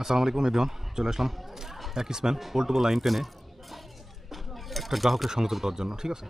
আসসালামু আলাইকুম, এভরিওয়ান। চলে আসলাম এক স্প্যান পোল্টেবল লাইন টেনে একটা গ্রাহকের সংযোগ দেওয়ার জন্য, ঠিক আছে?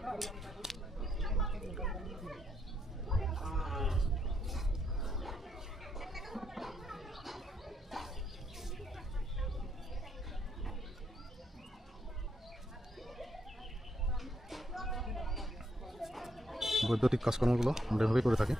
বৈদ্যুতিক কাজকর্মগুলো আমরা এভাবেই করে থাকি।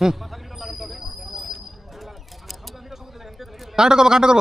হুম। কানেক্ট করব কানেক্ট করব।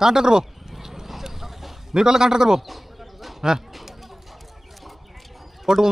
কানেক্ট করব। নিউট্রালে কানেক্ট করব। হ্যাঁ।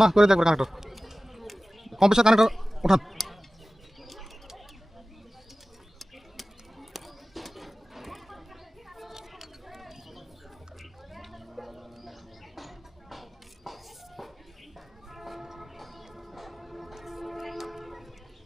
না, করে দেখবে কানেক্টর কম্পিউটার কানেক্টর ওঠান।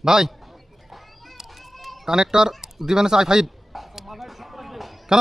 ভাই কানেক্টর দিবেন আই ফাইভ কেন?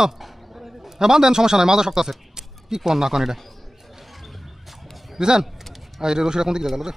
হ্যাঁ বান্ধেন সমস্যা নাই মাজা শক্ত আছে। কি কর না কন এটা? দিছেন? আর এটা রসিটা কোন দিকে গেল রে?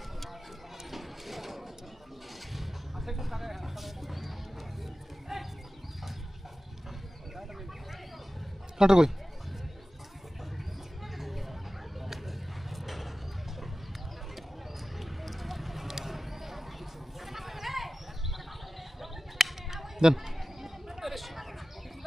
দেন।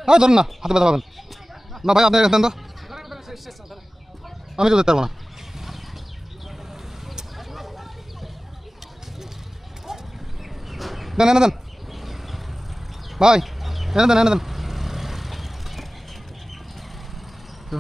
হ্যাঁ ধরুন না হাতে ব্যথা পাবেন। না ভাই আপনি দেন তো। আমি তো যেতে পারব না। দেন এনে দেন। ভাই এনে দেন এনে দেন।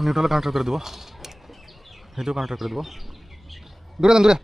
নিউট্রালে কানেক্ট করে দেবো। হেঁটেও কানেক্ট করে দেবো। দূরে দেন দূরে।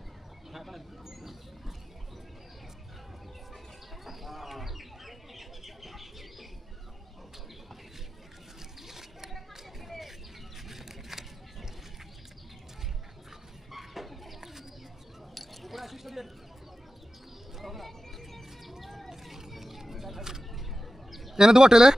এনে দেবো টেলে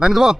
লাইন দেবো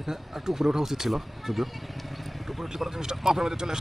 এটা একটু উপরে ওঠা উচিত ছিল, যদিও। একটু উপরে চলে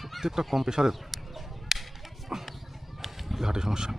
প্রত্যেকটা কম প্রেশারের ঘাটে সমস্যা।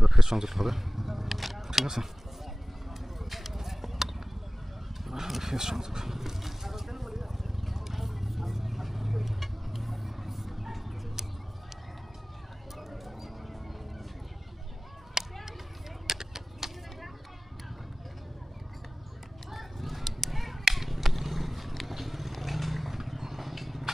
সংযোগ সংযুক্ত হবে। ঠিক আছে?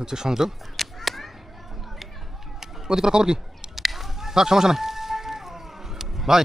হচ্ছে সংযোগ। অধিকার খবর কি? থাক, সমস্যা নাই। ভাই,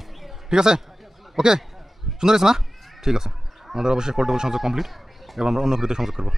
ঠিক আছে? ওকে সুন্দর আছে না? ঠিক আছে। আমাদের অবশ্যই পোর্টেবল সংযোগ কমপ্লিট এবার আমরা অন্য ভিডিওতে সংযোগ করব।